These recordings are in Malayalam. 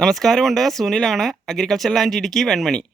നമസ്കാരമുണ്ട്. സുനിലാണ് അഗ്രികൾച്ചർ ലാൻഡ് ഇടുക്കി വെൺമണി.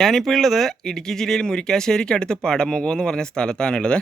ഞാനിപ്പോൾ ഉള്ളത് ഇടുക്കി ജില്ലയിൽ മുരിക്കാശ്ശേരിക്ക് അടുത്ത് പടമുഖം എന്ന് പറഞ്ഞ സ്ഥലത്താണുള്ളത്.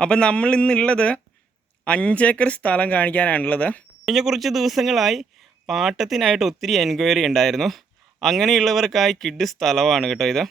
അപ്പം നമ്മൾ ഇന്നുള്ളത് അഞ്ചേക്കർ സ്ഥലം കാണിക്കാനാണുള്ളത്. കഴിഞ്ഞ കുറച്ച് ദിവസങ്ങളായി പാട്ടത്തിനായിട്ട് ഒത്തിരി എൻക്വയറി ഉണ്ടായിരുന്നു. അങ്ങനെയുള്ളവർക്കായി കിഡ് സ്ഥലമാണ് കേട്ടോ ഇത്.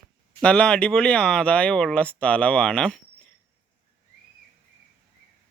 നല്ല അടിപൊളി ആദായമുള്ള സ്ഥലമാണ്.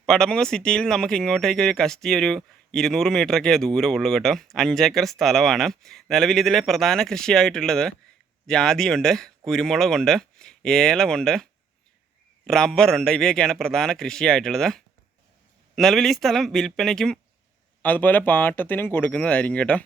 പടമുഖ സിറ്റിയിൽ നമുക്ക് ഇങ്ങോട്ടേക്ക് ഒരു കസ്റ്റി ഒരു ഇരുന്നൂറ് മീറ്ററൊക്കെ ദൂരമുള്ളൂ കേട്ടോ. അഞ്ചേക്കർ സ്ഥലമാണ്. നിലവിൽ ഇതിലെ പ്രധാന കൃഷിയായിട്ടുള്ളത് ജാതിയുണ്ട് കുരുമുളകുണ്ട് ഏലമുണ്ട് റബ്ബറുണ്ട്. ഇവയൊക്കെയാണ് പ്രധാന കൃഷിയായിട്ടുള്ളത്. നിലവിൽ ഈ സ്ഥലം വിൽപ്പനയ്ക്കും അതുപോലെ പാട്ടത്തിനും കൊടുക്കുന്നതായിരിക്കും കേട്ടോ.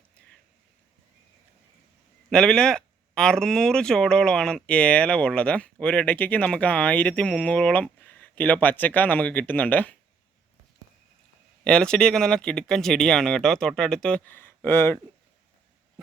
നിലവിൽ അറുന്നൂറ് ചോടോളമാണ് ഏലമുള്ളത്. ഒരിടയ്ക്കൊക്കെ നമുക്ക് ആയിരത്തി മുന്നൂറോളം കിലോ പച്ചക്ക നമുക്ക് കിട്ടുന്നുണ്ട്. ഏലച്ചെടിയൊക്കെ നല്ല കിടുക്കൻ ചെടിയാണ് കേട്ടോ. തൊട്ടടുത്ത്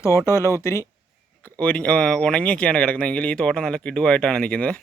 തോട്ടമെല്ലാം ഒത്തിരി ഒരു ഉണങ്ങിയൊക്കെയാണ് കിടക്കുന്നതെങ്കിൽ ഈ തോട്ടം നല്ല കിടുവായിട്ടാണ് നിൽക്കുന്നത്.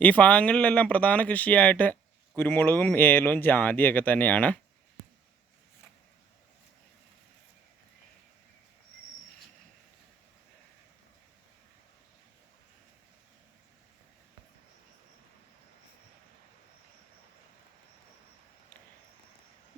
ഈ ഭാഗങ്ങളിലെല്ലാം പ്രധാന കൃഷിയായിട്ട് കുരുമുളകും ഏലവും ജാതിയൊക്കെ തന്നെയാണ്.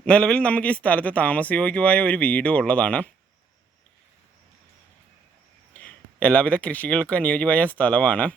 നിലവിൽ നമുക്ക് ഈ സ്ഥലത്ത് താമസയോഗ്യമായ ഒരു വീടും ഉള്ളതാണ്. എല്ലാവിധ കൃഷികൾക്കും അനുയോജ്യമായ സ്ഥലമാണ്.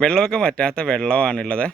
വെള്ളമൊക്കെ വറ്റാത്ത വെള്ളമാണുള്ളത്.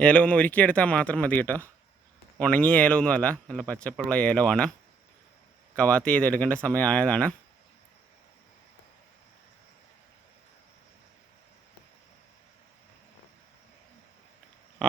ഏല ഒന്ന് ഒരുക്കിയെടുത്താൽ മാത്രം മതി കേട്ടോ. ഉണങ്ങിയ ഏലമൊന്നുമല്ല നല്ല പച്ചപ്പുള്ള ഏലമാണ്. കവാത്ത് ചെയ്തെടുക്കേണ്ട സമയമായതാണ്.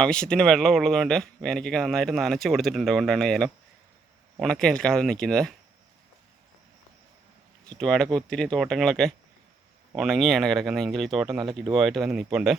ആവശ്യത്തിന് വെള്ളം ഉള്ളതുകൊണ്ട് വേനയ്ക്കൊക്കെ നന്നായിട്ട് നനച്ച് കൊടുത്തിട്ടുണ്ട്. അതുകൊണ്ടാണ് ഏലം ഉണക്കേൽക്കാതെ നിൽക്കുന്നത്. ചുറ്റുപാടൊക്കെ ഒത്തിരി തോട്ടങ്ങളൊക്കെ ഉണങ്ങിയാണ് കിടക്കുന്നത്. എങ്കിൽ ഈ തോട്ടം നല്ല കിടുവായിട്ട് തന്നെ നിൽപ്പുണ്ട്.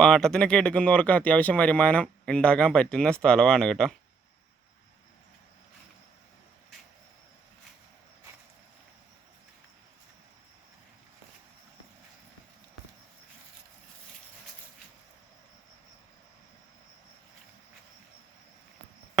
പാട്ടത്തിനൊക്കെ എടുക്കുന്നവർക്ക് അത്യാവശ്യം വരുമാനം ഉണ്ടാക്കാൻ പറ്റുന്ന സ്ഥലമാണ് കേട്ടോ.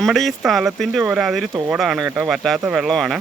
നമ്മുടെ ഈ സ്ഥലത്തിന്റെ ഓരോ അതൊരു തോടാണ് കേട്ടോ വറ്റാത്ത വെള്ളമാണ്.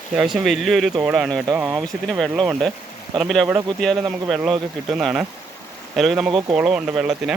അത്യാവശ്യം വലിയൊരു തോടാണ് കേട്ടോ ആവശ്യത്തിന് വെള്ളമുണ്ട്. പറമ്പിൽ എവിടെ കുത്തിയാലും നമുക്ക് വെള്ളമൊക്കെ കിട്ടുന്നതാണ്. നിലവിൽ നമുക്ക് കുളമുണ്ട് വെള്ളത്തിന്.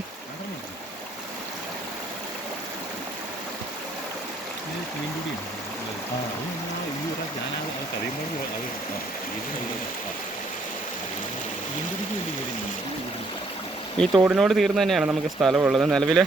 ഈ തോടിനോട് തീർന്ന് തന്നെയാണ് നമുക്ക് സ്ഥലമുള്ളത്. നിലവിൽ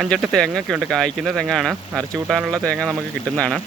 അഞ്ചെട്ട് തേങ്ങയൊക്കെ ഉണ്ട്. കായ്ക്കുന്ന തെങ്ങാണ് അരച്ചു കൂട്ടാനുള്ള തേങ്ങ നമുക്ക് കിട്ടുന്നതാണ്.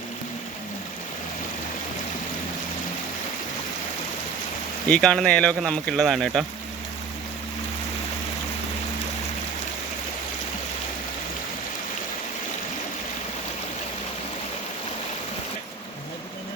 ഈ കാണുന്ന ഏലമൊക്കെ നമുക്കുള്ളതാണ് കേട്ടോ.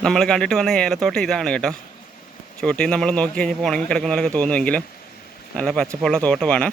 നമ്മൾ കണ്ടിട്ട് വന്ന ഏലത്തോട്ടം ഇതാണ് കേട്ടോ. ചുവട്ടിൽ നമ്മൾ നോക്കി കഴിഞ്ഞപ്പോൾ ഉണങ്ങി കിടക്കുന്നതൊക്കെ തോന്നുമെങ്കിലും നല്ല പച്ചപ്പുള്ള തോട്ടമാണ്.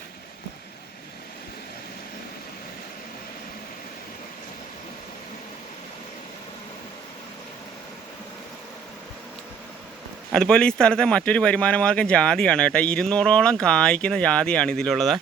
അതുപോലെ ഈ സ്ഥലത്തെ മറ്റൊരു വരുമാന മാർഗം ജാതിയാണ് കേട്ടോ. ഇരുന്നൂറോളം കായ്ക്കുന്ന ജാതിയാണ് ഇതിലുള്ളത്.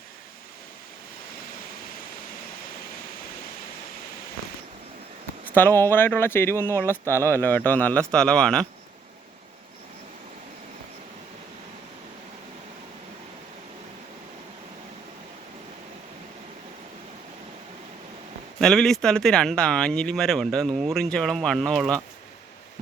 സ്ഥലം ഓവറായിട്ടുള്ള ചെരിവൊന്നും ഉള്ള സ്ഥലമല്ല കേട്ടോ. നല്ല സ്ഥലമാണ്. നിലവിൽ ഈ സ്ഥലത്ത് രണ്ട് ആഞ്ഞിലി മരമുണ്ട് നൂറിഞ്ചോളം വണ്ണമുള്ള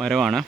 മരമാണ്.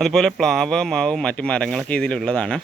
അതുപോലെ പ്ലാവ് മാവ് മറ്റു മരങ്ങളൊക്കെ ഇതിലുള്ളതാണ്.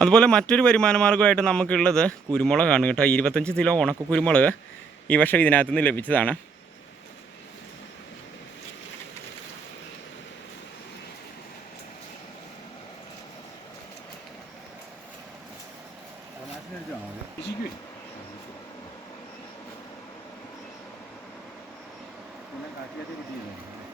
അതുപോലെ മറ്റൊരു വരുമാന മാർഗമായിട്ട് നമുക്കുള്ളത് കുരുമുളകാണ് കേട്ടോ. ഇരുപത്തഞ്ച് കിലോ ഉണക്ക കുരുമുളക് ഈ വർഷം ഇതിനകത്ത് നിന്ന് ലഭിച്ചതാണ്.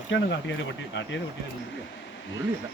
ഒക്കെയാണ് കാട്ടിയാരെ പട്ടി കാട്ടിയാരെ പട്ടിയെ വിളിക്കുക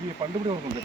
ഈ പണ്ട് ഇവിടെ ഓർക്കുന്നുണ്ട്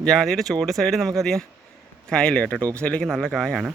ജാതിയുടെ ചുവട് സൈഡ് നമുക്കധികം കായില്ല കേട്ടോ. ടോപ്പ് സൈഡിലേക്ക് നല്ല കായാണ്.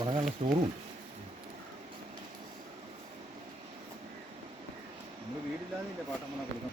ഉണങ്ങാനുള്ള സ്റ്റോറും ഉണ്ട്. നമ്മൾ വീടില്ലാതെ പാട്ടമ്മ കൊടുക്കാം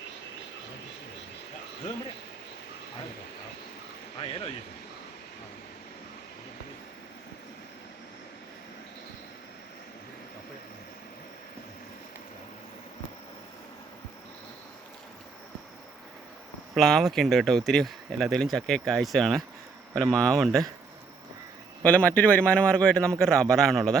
പ്ലാവൊക്കെ ഉണ്ട് കേട്ടോ. ഒത്തിരി എല്ലാത്തിലും ചക്കയൊക്കെ കാഴ്ചയാണ് അതുപോലെ മാവുണ്ട്. അതുപോലെ മറ്റൊരു വരുമാന മാർഗമായിട്ട് നമുക്ക് റബ്ബറാണുള്ളത്.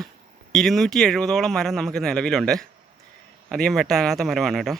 ഇരുന്നൂറ്റി എഴുപതോളം മരം നമുക്ക് നിലവിലുണ്ട്. അധികം വെട്ടാകാത്ത മരമാണ് കേട്ടോ.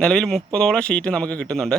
നിലവിൽ മുപ്പതോളം ഷീറ്റ് നമുക്ക് കിട്ടുന്നുണ്ട്.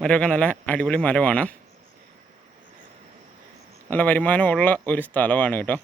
മരമൊക്കെ നല്ല അടിപൊളി മരമാണ്. നല്ല വരുമാനമുള്ള ഒരു സ്ഥലമാണ് കേട്ടോ.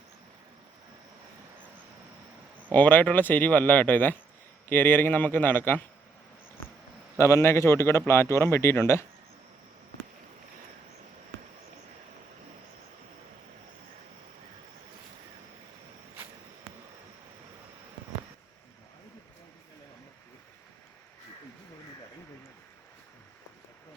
ഓവറായിട്ടുള്ള ചെരിവല്ല കേട്ടോ ഇത്. കയറി ഇറങ്ങി നമുക്ക് നടക്കാം. സബറിനൊക്കെ ചോട്ടിക്കൂടെ പ്ലാറ്റ്ഫോറം വെട്ടിയിട്ടുണ്ട്.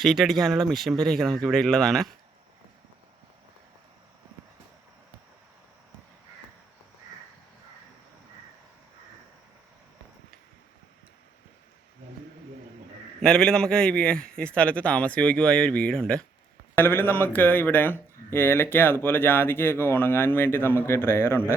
ഷീറ്റ് അടിക്കാനുള്ള മെഷീൻ പേരെയൊക്കെ നമുക്കിവിടെ ഉള്ളതാണ്. നിലവിൽ നമുക്ക് ഈ ഈ സ്ഥലത്ത് താമസയോഗ്യമായ ഒരു വീടുണ്ട്. നിലവിൽ നമുക്ക് ഇവിടെ ഏലക്ക അതുപോലെ ജാതിക്കയൊക്കെ ഉണങ്ങാൻ വേണ്ടി നമുക്ക് ഡ്രയർ ഉണ്ട്.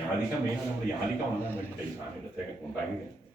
യാതിക മെയിൻ നമ്മൾ ജാതിക്ക വാങ്ങാൻ വേണ്ടിയിട്ട് ഈ സാധനം ഇടത്തേക്ക് ഉണ്ടാക്കിയത്.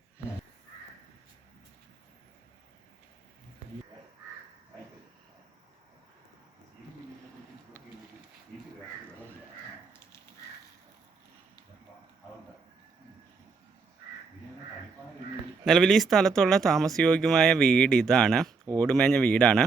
നിലവിൽ ഈ സ്ഥലത്തുള്ള താമസയോഗ്യമായ വീട് ഇതാണ്. ഓടുമേഞ്ഞ വീടാണ്.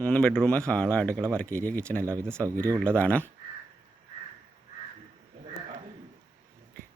മൂന്ന് ബെഡ്റൂം ഹാൾ അടുക്കള വർക്ക് ഏരിയ കിച്ചൺ എല്ലാവിധ സൗകര്യവും ഉള്ളതാണ്.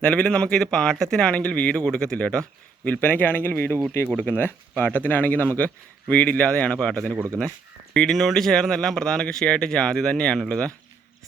നിലവിൽ നമുക്കിത് പാട്ടത്തിനാണെങ്കിൽ വീട് കൊടുക്കത്തില്ല കേട്ടോ. വിൽപ്പനയ്ക്കാണെങ്കിൽ വീട് കൂട്ടിയേ കൊടുക്കുന്നത്. പാട്ടത്തിനാണെങ്കിൽ നമുക്ക് വീടില്ലാതെയാണ് പാട്ടത്തിന് കൊടുക്കുന്നത്. വീടിനോട് ചേർന്നെല്ലാം പ്രധാന കൃഷിയായിട്ട് ജാതി തന്നെയാണുള്ളത്.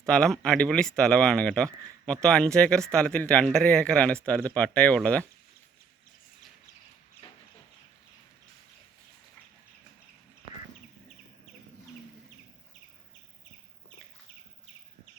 സ്ഥലം അടിപൊളി സ്ഥലമാണ് കേട്ടോ. മൊത്തം അഞ്ചേക്കർ സ്ഥലത്തിൽ രണ്ടര ഏക്കറാണ് സ്ഥലത്ത് പട്ടയമുള്ളത്.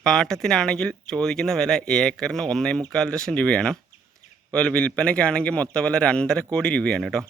പാട്ടത്തിനാണെങ്കിൽ ചോദിക്കുന്ന വില ഏക്കറിന് ഒന്നേ മുക്കാൽ ലക്ഷം രൂപയാണ്. അതുപോലെ വിൽപ്പനയ്ക്കാണെങ്കിൽ മൊത്ത വില രണ്ടര കോടി രൂപയാണ് കേട്ടോ.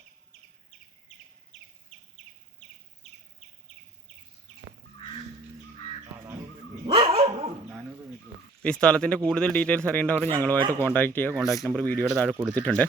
ഈ സ്ഥലത്തിന്റെ കൂടുതൽ ഡീറ്റെയിൽസ് അറിയേണ്ടവർ ഞങ്ങളുമായിട്ട് കോൺടാക്ട് ചെയ്യുക. കോൺടാക്ട് നമ്പർ വീഡിയോയുടെ താഴെ കൊടുത്തിട്ടുണ്ട്.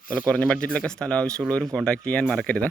അതുപോലെ കുറഞ്ഞ ബഡ്ജറ്റിലൊക്കെ സ്ഥലം ആവശ്യമുള്ളവരും കോൺടാക്ട് ചെയ്യാൻ മറക്കരുത്.